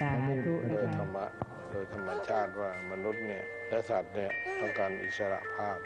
สาธุโดนะยธรคะรมะโดยธรรมชาติว่ามนุษย์เนี่ยและสัตว์เนี่ยต้องการอิสระภาพ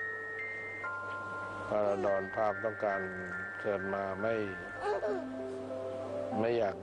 พาราดอนภาพต้องการเกิดมาไม่ไม่อยาก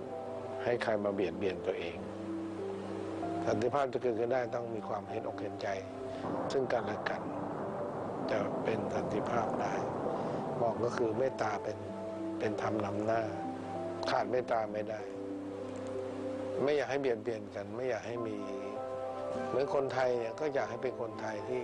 ให้ใครมาเบียดเบียนตัวเอง สันติภาพจะเกิดขึ้นได้ต้องมีความเห็นอกเห็นใจ ซึ่งกันและกัน จะเป็นสันติภาพได้บอกก็คือเมตตาเป็นเป็นธรรมนำหน้า ขาดเมตตาไม่ได้ ไม่อยากให้เบียดเบียนกัน ไม่อยากให้มีเหมือนคนไทยเนี่ยก็อยากให้เป็นคนไทยที่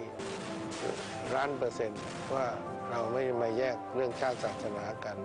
ล้านเปอร์เซ็นต์ว่าเราไม่มาแยกเรื่องชาติศาสนากัน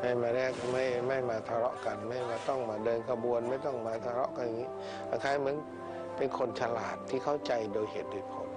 ไม่มาแยกไม่ไม่มาทะเลาะกัน ไม่มาต้องมาเดินขบวน ไม่ต้องมาทะเลาะกันอย่างนี้คล้ายเหมือนเป็นคนฉลาดที่เข้าใจโดยเหตุโดยผล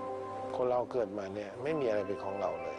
คนเราเกิดมาเนี่ยไม่มีอะไรเป็นของเราเลย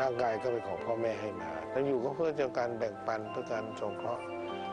ร่างกายก็เป็นของพ่อแม่ให้มาแล้วอยู่ก็เพื่อจะการแบ่งปันเพื่อการสงเคราะห์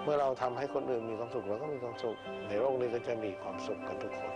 เมื่อเราทำให้คนอื่นมีความสุขเราก็มีความสุข ในโลกนี้ก็จะมีความสุขกันทุกคน